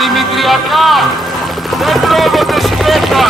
δημητριακά δεν τρώγονται σκέτα.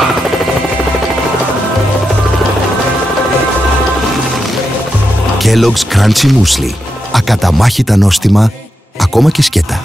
Kellogg's Crunchy Muesli. Ακαταμάχητα νόστιμα, ακόμα και σκέτα.